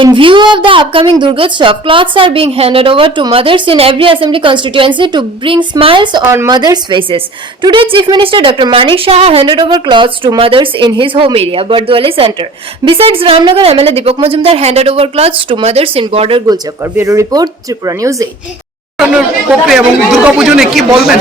In view of the upcoming Durgotsav, cloths are being handed over to mothers in every assembly constituency to bring smiles on mothers' faces. Today, Chief Minister Dr. Manik Shah handed over cloths to mothers in his home area, Bardwali Center. Besides, Ramnagar MLA Deepak Majumdar handed over cloths to mothers in border Gulchakar. Bureau Report, Tripura News 8. পালনের এবং দুর্গাপুজো কি বলবেন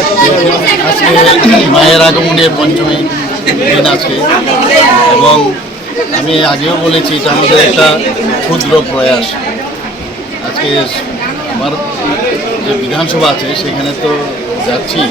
মায়ের আগমনের পঞ্চমী দিন আছে এবং আমি আগেও বলেছি, এটা আমাদের একটা ক্ষুদ্র প্রয়াস। আজকে আমার যে বিধানসভা আছে, সেখানে তো যাচ্ছি।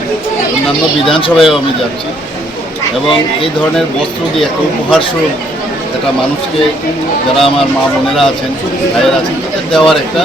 অন্যান্য বিধানসভায়ও আমি যাচ্ছি। এবং এই ধরনের বস্ত্র দিয়ে একটা উপহার একটা মানুষকে, যারা আমার মা বোনেরা আছেন, ভাইয়েরা আছেন তাদের দেওয়ার একটা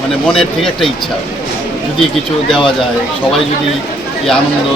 মানে মনের থেকে একটা ইচ্ছা। যদি কিছু দেওয়া যায়, সবাই যদি এই আনন্দ,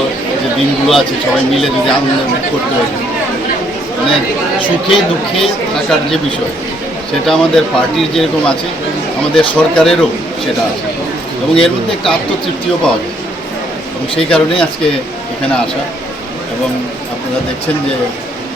যে দিনগুলো আছে, সবাই মিলে যদি আনন্দ করতে পারি মানে সুখে দুঃখে থাকার যে বিষয়, সেটা আমাদের পার্টির যেরকম আছে, আমাদের সরকারেরও সেটা আছে এবং এর মধ্যে একটা আত্মতৃপ্তিও পাওয়া যায়। এবং সেই কারণেই আজকে এখানে আসা এবং আপনারা দেখছেন যে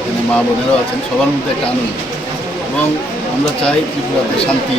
এখানে মা বোনেরাও আছেন, সবার মধ্যে একটা আনন্দ। এবং আমরা চাই ত্রিপুরাতে শান্তি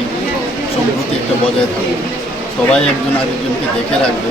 সম্প্রতি একটা বজায় থাকবে সবাই একজন আরেকজনকে দেখে রাখবে।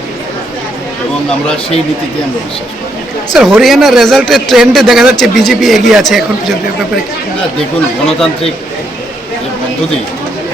এবং আমরা সেই নীতিতে আমরা বিশ্বাস করি। স্যার হরিয়ানার রেজাল্টের ট্রেন্ডে দেখা যাচ্ছে বিজেপি এগিয়ে আছে এখন ব্যাপারে না দেখুন গণতান্ত্রিক যে পদ্ধতি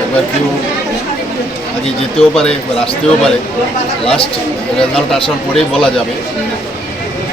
একবার কেউ আগে যেতেও পারে একবার আসতেও পারে লাস্ট রেজাল্ট আসার পরেই বলা যাবে।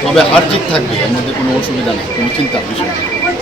তবে হার জিত থাকবে এর মধ্যে কোনো অসুবিধা নেই কোনো চিন্তার বিষয় নেই।